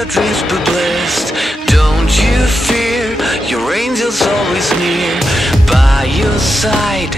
your dreams be blessed. Don't you fear, your angel's always near. By your side,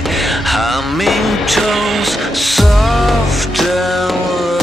humming tones, soft and low.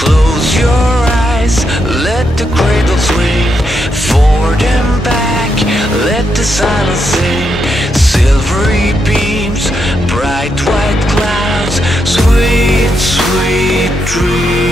Close your eyes, let the cradle swing forward and back. Let the silence sing. Silvery beams, bright white clouds, sweet, sweet dreams.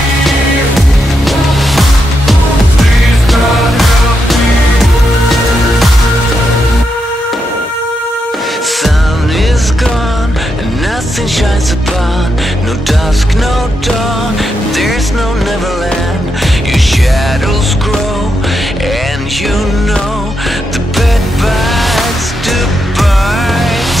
nothing shines upon No dusk, no dawn. There's no Neverland. Your shadows grow And you know The bed bites do bite.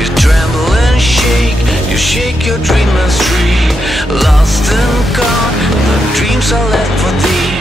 You tremble and shake You shake your dreamer's tree Lost and gone The dreams are left for thee.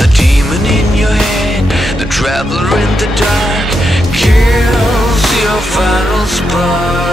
The demon in your head The traveler in the dark Kills your final spark.